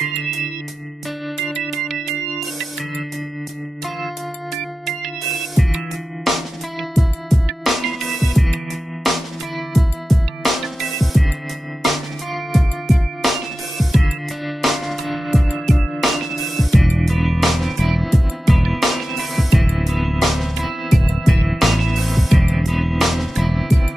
Música